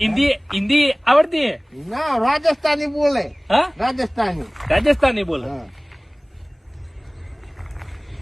हिंदी हिंदी आवडती है ના રાજસ્થાની બોલે हाँ રાજસ્થાની राजस्थानी बोल હા.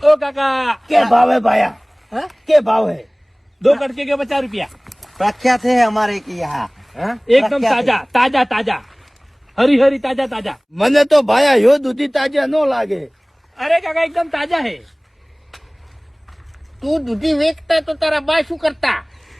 ओ काका के भाव है भाया हाँ? के भाव है दो कटके के पचास रुपया प्रख्यात है हमारे की यहाँ હા? एकदम ताजा ताजा ताजा हरी हरी ताजा ताजा મને તો ભાયા યો દૂધી તાજા નો લાગે अरे काका एकदम ताजा है તું દૂધી વેચતા તો તારા બા શું કરતા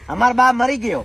हमारा बाप मरी गयो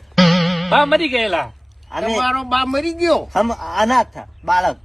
બા મરી ગયેલા. અને મારો બા મરી ગયો? હમ અનાથ બાળક.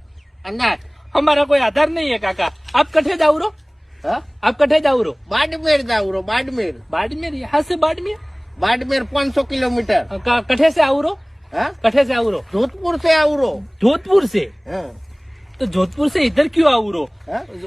અનાથ? અમારા કોઈ આધાર નહીં હે કાકા. આપ કઠે જાવ રો આપ કઠે જાવ રો બાડમેર જાવ રો બાડમેર. બાડમેર? હા સે બાડમેર? બાડમેર પાંચસો કિલોમીટર. કઠે સે આવ રો कठे से आवरो जोधपुर से आवरो जोधपुर से तो जोधपुर से इधर क्यों आवरो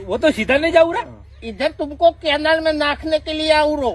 वो तो सीधा नहीं जाऊरा इधर तुमको कैनाल में नाखने के लिए आवरो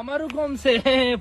અમારું કોમ છે.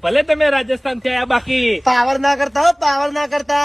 ભલે તમે રાજસ્થાનથી આયા બાકી. પાવર ના કરતા હો પાવર ના કરતા.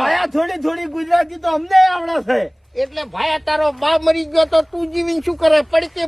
ભાયા થોડી થોડી ગુજરાતી તો અમને આવડે છે. એટલે ભાઈ તારો બા મરી ગયો તો તું જીવીને શું કરે? પડકે